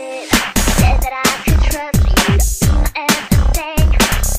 Said that I could trust you, and the thing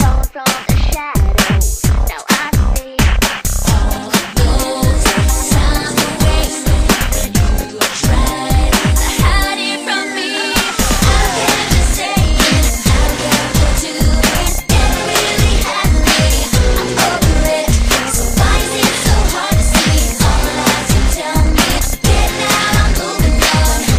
falling from